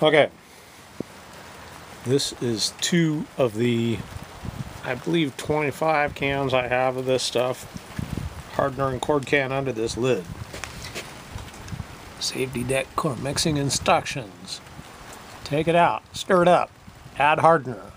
Okay. This is two of the, I believe, 25 cans I have of this stuff. Hardener and cord can under this lid. Safety deck core mixing instructions. Take it out, stir it up, add hardener.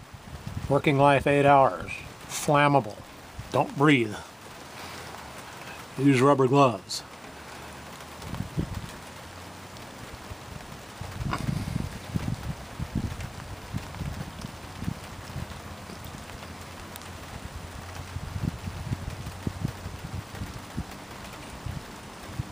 Working life 8 hours. Flammable. Don't breathe. Use rubber gloves.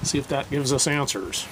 See if that gives us answers.